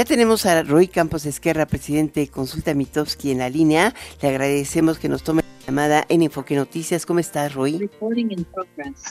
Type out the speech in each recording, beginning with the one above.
Ya tenemos a Roy Campos Esquerra, presidente de Consulta Mitowski en la línea. Le agradecemos que nos tome la llamada en Enfoque Noticias. ¿Cómo estás, Roy?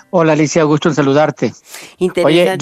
Hola, Alicia, gusto en saludarte. Oye,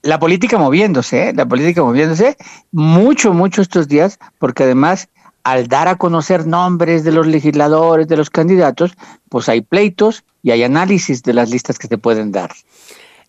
la, política moviéndose, ¿eh? la política moviéndose mucho, mucho estos días, porque además al dar a conocer nombres de los legisladores, de los candidatos, pues hay pleitos y hay análisis de las listas que se pueden dar.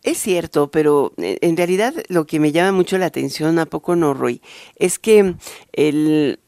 Es cierto, pero eh, en realidad lo que me llama mucho la atención, ¿a poco no, Roy? Es que el,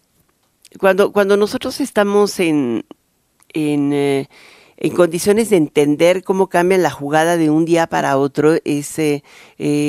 cuando, cuando nosotros estamos en, en, eh, en condiciones de entender cómo cambia la jugada de un día para otro, es eh,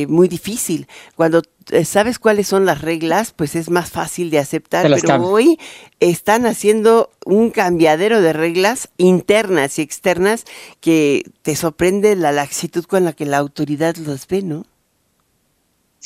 muy difícil. Cuando eh, sabes cuáles son las reglas, pues es más fácil de aceptar. Pero hoy están haciendo un cambiadero de reglas internas y externas que te sorprende la laxitud con la que la autoridad los ve, ¿no?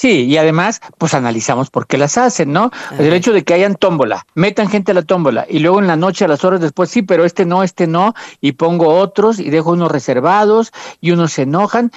Sí, y además, pues analizamos por qué las hacen, ¿no? el hecho de que hayan tómbola, metan gente a la tómbola y luego en la noche a las horas después, sí, pero este no, este no, y pongo otros y dejo unos reservados y unos se enojan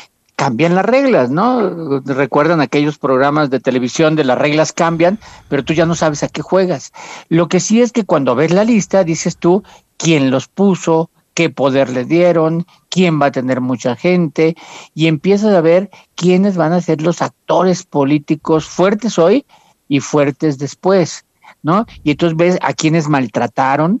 cambian las reglas, ¿no? Recuerdan aquellos programas de televisión de las reglas cambian, pero tú ya no sabes a qué juegas. Lo que sí es que cuando ves la lista dices tú quién los puso, qué poder le dieron, quién va a tener mucha gente y empiezas a ver quiénes van a ser los actores políticos fuertes hoy y fuertes después, ¿no? Y entonces ves a quienes maltrataron,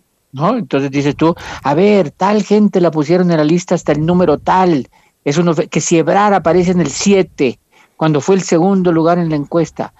¿no? Entonces dices tú, a ver, tal gente la pusieron en la lista hasta el número tal, es uno que si Ebrar aparece en el 7, cuando fue el segundo lugar en la encuesta.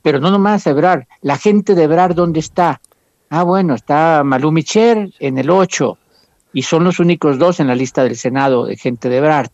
Pero no nomás Ebrar, la gente de Ebrar, ¿dónde está? Ah, bueno, está Malú Micher en el 8, y son los únicos dos en la lista del Senado de gente de Ebrard.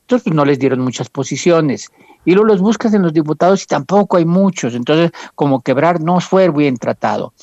Entonces pues, no les dieron muchas posiciones. Y luego los buscas en los diputados y tampoco hay muchos. Entonces, como que Ebrard no fue bien tratado.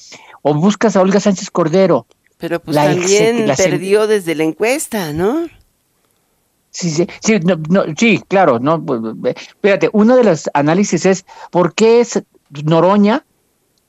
O buscas a Olga Sánchez Cordero. Pero pues también perdió desde la encuesta, ¿no? Sí, sí, sí, no, sí, claro, no, espérate, uno de los análisis es por qué es Noroña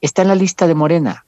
está en la lista de Morena.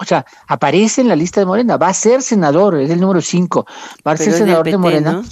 O sea, aparece en la lista de Morena, va a ser senador, es el número 5, va a ser senador de Morena.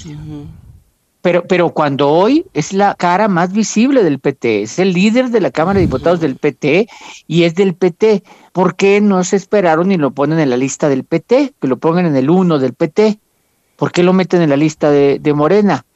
Pero, pero cuando hoy es la cara más visible del PT, es el líder de la Cámara de Diputados del PT y es del PT, ¿por qué no se esperaron y lo ponen en la lista del PT? Que lo pongan en el 1 del PT. ¿Por qué lo meten en la lista de, Morena?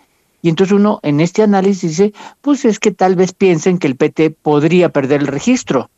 Y entonces uno en este análisis dice, pues es que tal vez piensen que el PT podría perder el registro.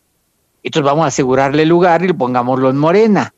Entonces vamos a asegurarle el lugar y pongámoslo en Morena.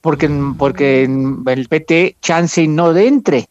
Porque, porque el PT chance y no de entre.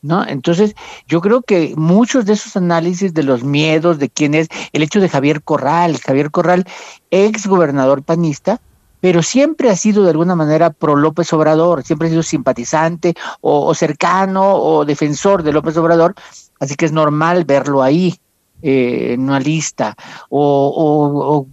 ¿No? Entonces, yo creo que muchos de esos análisis de los miedos, de quién es, el hecho de Javier Corral, Javier Corral, ex gobernador panista, pero siempre ha sido de alguna manera pro López Obrador, siempre ha sido simpatizante o, cercano o defensor de López Obrador, así que es normal verlo ahí eh, en una lista. O, o,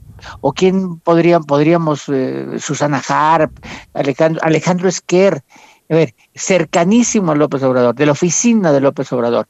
quién podría, podríamos, eh, Susana Harp, Alejandro, Alejandro Esquer, a ver, cercanísimo a López Obrador, de la oficina de López Obrador,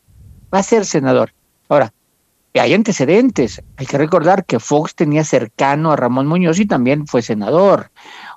va a ser senador. Ahora, hay antecedentes. Hay que recordar que Fox tenía cercano a Ramón Muñoz y también fue senador.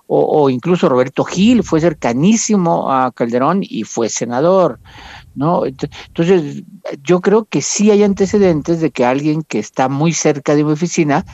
O, incluso Roberto Gil fue cercanísimo a Calderón y fue senador. ¿no? Entonces, yo creo que sí hay antecedentes de que alguien que está muy cerca de mi oficina,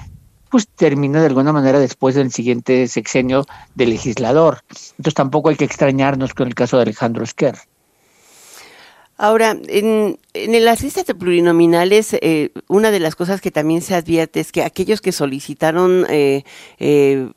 pues termina de alguna manera después del siguiente sexenio de legislador. Entonces tampoco hay que extrañarnos con el caso de Alejandro Esquer. Ahora, en, en las listas de plurinominales, eh, una de las cosas que también se advierte es que aquellos que solicitaron, eh, eh,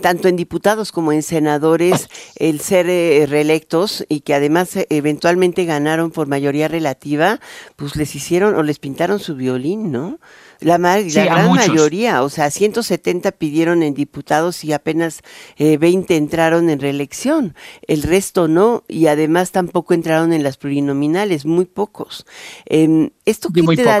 tanto en diputados como en senadores, el ser reelectos y que además eventualmente ganaron por mayoría relativa, pues les hicieron o les pintaron su violín, ¿no? La, gran mayoría, o sea, 170 pidieron en diputados y apenas 20 entraron en reelección. El resto no, y además tampoco entraron en las plurinominales, muy pocos. Em, ¿Esto qué te da a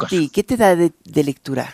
ti? ¿Qué te da de, lectura?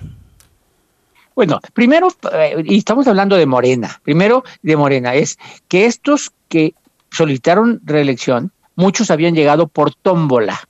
Bueno, primero, eh, y estamos hablando de Morena, primero de Morena, es que estos que solicitaron reelección, muchos habían llegado por tómbola.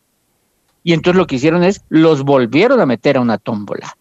Y entonces lo que hicieron es, los volvieron a meter a una tómbola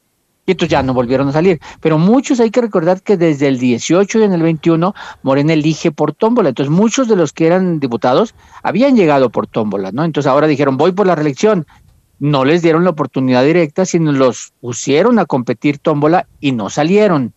y entonces ya no volvieron a salir. Pero muchos hay que recordar que desde el 18 y en el 21 Morena elige por tómbola. Entonces muchos de los que eran diputados habían llegado por tómbola, ¿no? Entonces ahora dijeron, voy por la reelección. no les dieron la oportunidad directa, sino los pusieron a competir tómbola y no salieron.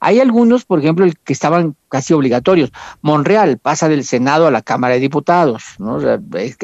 Hay algunos, por ejemplo, que estaban casi obligatorios. Monreal pasa del Senado a la Cámara de Diputados. ¿no? es,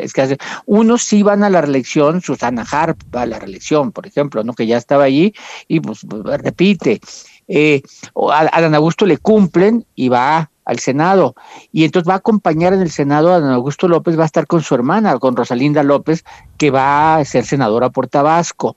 unos sí van a la reelección, Susana Harp va a la reelección, por ejemplo, ¿no? que ya estaba allí y pues repite. Eh, a, a Dan Augusto le cumplen y va al Senado. Y entonces va a acompañar en el Senado a don Augusto López, va a estar con su hermana, con Rosalinda López, que va a ser senadora por Tabasco.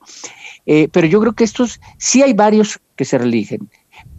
Eh, pero yo creo que estos, sí hay varios que se religen,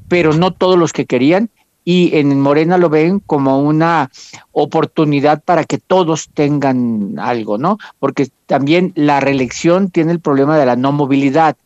pero no todos los que querían. Y en Morena lo ven como una oportunidad para que todos tengan algo, ¿no? Porque también la reelección tiene el problema de la no movilidad.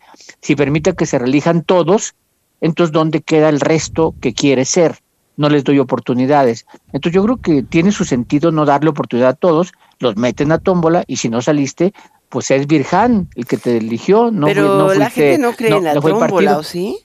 Si permite que se relijan todos, entonces ¿dónde queda el resto que quiere ser? no les doy oportunidades. Entonces yo creo que tiene su sentido no darle oportunidad a todos, los meten a tómbola y si no saliste, pues es Virjan el que te eligió. No Pero la gente no cree en la tómbola, ¿o sí?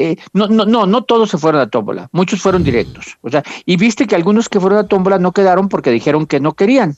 Eh, no, no, no, no todos se fueron a tómbola, muchos fueron directos. O sea, y viste que algunos que fueron a tómbola no quedaron porque dijeron que no querían.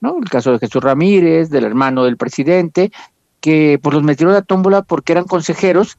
¿no? El caso de Jesús Ramírez, del hermano del presidente, que pues los metieron a tómbola porque eran consejeros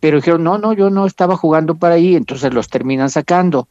pero dijeron, no, no, yo no estaba jugando para ahí, entonces los terminan sacando.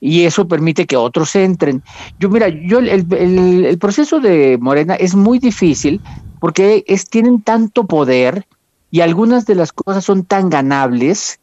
Y eso permite que otros entren. Yo, mira, yo el, el, proceso de Morena es muy difícil porque es, tienen tanto poder y algunas de las cosas son tan ganables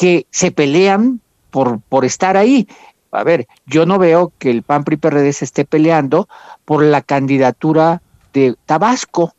que se pelean por, por estar ahí. A ver, yo no veo que el PAN PRI PRD se esté peleando por la candidatura de Tabasco.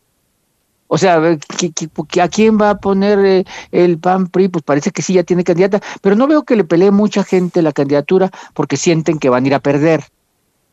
O sea, a quién va a poner eh, el PAN PRI? Pues parece que sí, ya tiene candidata, pero no veo que le pelee mucha gente la candidatura porque sienten que van a ir a perder.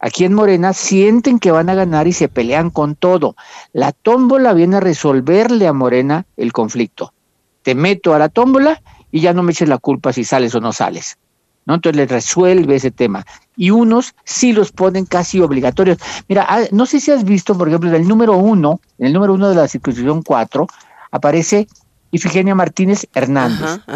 Aquí en Morena sienten que van a ganar y se pelean con todo. La tómbola viene a resolverle a Morena el conflicto. Te meto a la tómbola y ya no me eches la culpa si sales o no sales. ¿no? Entonces les resuelve ese tema. Y unos sí los ponen casi obligatorios. Mira, ah, no sé si has visto, por ejemplo, en el número uno, en el número uno de la circunscripción 4, aparece Ifigenia Martínez Hernández.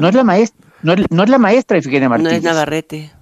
No es la maestra, no es, no es la maestra Ifigenia Martínez. No es Navarrete.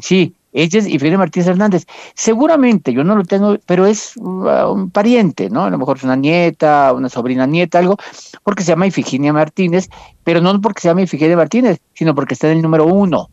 Sí, ella es Ifigenia Martínez Hernández. Seguramente, yo no lo tengo, pero es uh, un pariente, ¿no? A lo mejor es una nieta, una sobrina nieta, algo, porque se llama Ifigenia Martínez, pero no porque se llama Ifigenia Martínez, sino porque está en el número uno.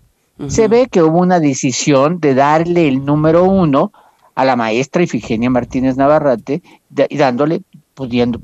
Se ve que hubo una decisión de darle el número uno a la maestra Ifigenia Martínez Navarrete y dándole, poniendo,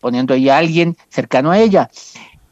poniendo ahí a alguien cercano a ella.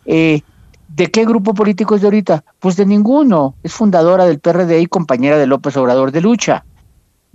Eh, ¿De qué grupo político es de ahorita? Pues de ninguno. Es fundadora del PRD y compañera de López Obrador de lucha,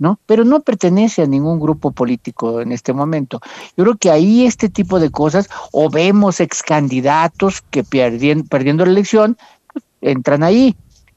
¿no? Pero no pertenece a ningún grupo político en este momento. Yo creo que ahí este tipo de cosas, o vemos ex candidatos que perdiendo, la elección, pues, entran ahí.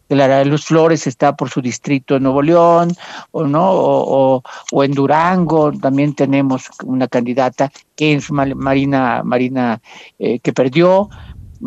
Clara Luz Flores está por su distrito en Nuevo León, o no, o, en Durango también tenemos una candidata que es Marina, Marina eh, que perdió,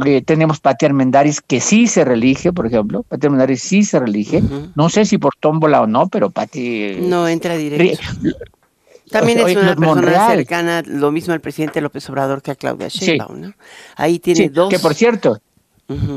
eh, tenemos Pati Armendaris que sí se relige, por ejemplo. Pati Armendaris sí se relige. No sé si por tómbola o no, pero Pati. No entra directo. También es una persona cercana, lo mismo al presidente López Obrador que a Claudia Sheinbaum, ¿no? Ahí tiene dos. Que por cierto,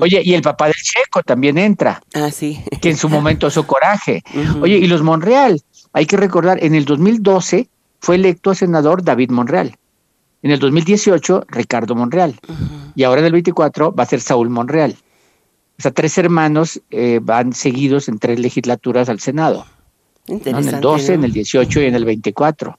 Oye, y el papá del Checo también entra. Ah, sí. Que en su momento su coraje. Oye, y los Monreal, hay que recordar, en el 2012 fue electo senador David Monreal. En el 2018, Ricardo Monreal. Y ahora en el 24 va a ser Saúl Monreal. O sea, tres hermanos eh, van seguidos en tres legislaturas al Senado. En el 12, en el 18 y en el 24.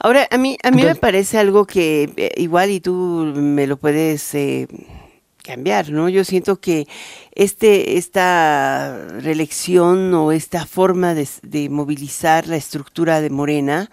Ahora, a mí, a mí me parece algo que eh, igual y tú me lo puedes eh, cambiar, ¿no? Yo siento que este, esta reelección o esta forma de, de movilizar la estructura de Morena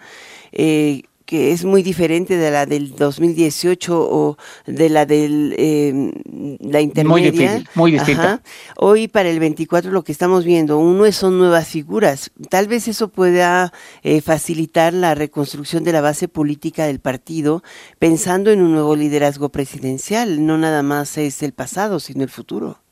eh, que es muy diferente de la del 2018 o de la del eh, la intermedia. Muy difícil, muy distinta. Hoy para el 24 lo que estamos viendo, uno son nuevas figuras. Tal vez eso pueda eh, facilitar la reconstrucción de la base política del partido, pensando en un nuevo liderazgo presidencial. No nada más es el pasado, sino el futuro.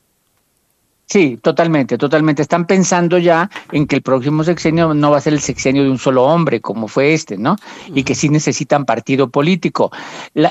Sí, totalmente, totalmente. Están pensando ya en que el próximo sexenio no va a ser el sexenio de un solo hombre, como fue este, ¿no? Y que sí necesitan partido político.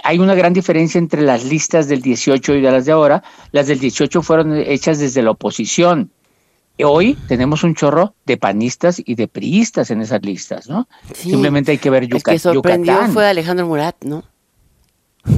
hay una gran diferencia entre las listas del 18 y de las de ahora. Las del 18 fueron hechas desde la oposición. hoy tenemos un chorro de panistas y de priistas en esas listas, ¿no? Simplemente hay que ver Yucatán. El que sorprendió fue Alejandro Murat, ¿no?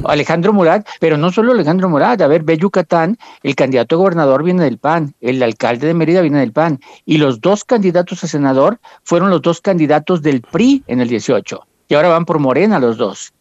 Alejandro Murat, pero no solo Alejandro Murat, a ver, ve Yucatán, el candidato a gobernador viene del PAN, el alcalde de Mérida viene del PAN, y los dos candidatos a senador fueron los dos candidatos del PRI en el 18, y ahora van por Morena los dos.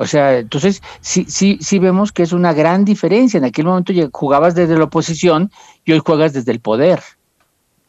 O sea, entonces sí, sí, sí vemos que es una gran diferencia. En aquel momento jugabas desde la oposición y hoy juegas desde el poder.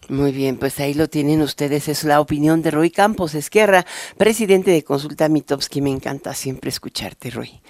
Muy bien, pues ahí lo tienen ustedes. Es la opinión de Roy Campos Esquerra, presidente de Consulta Mitowski. Me encanta siempre escucharte, Roy.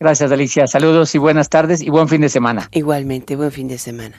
Gracias, Alicia. Saludos y buenas tardes y buen fin de semana. Igualmente, buen fin de semana.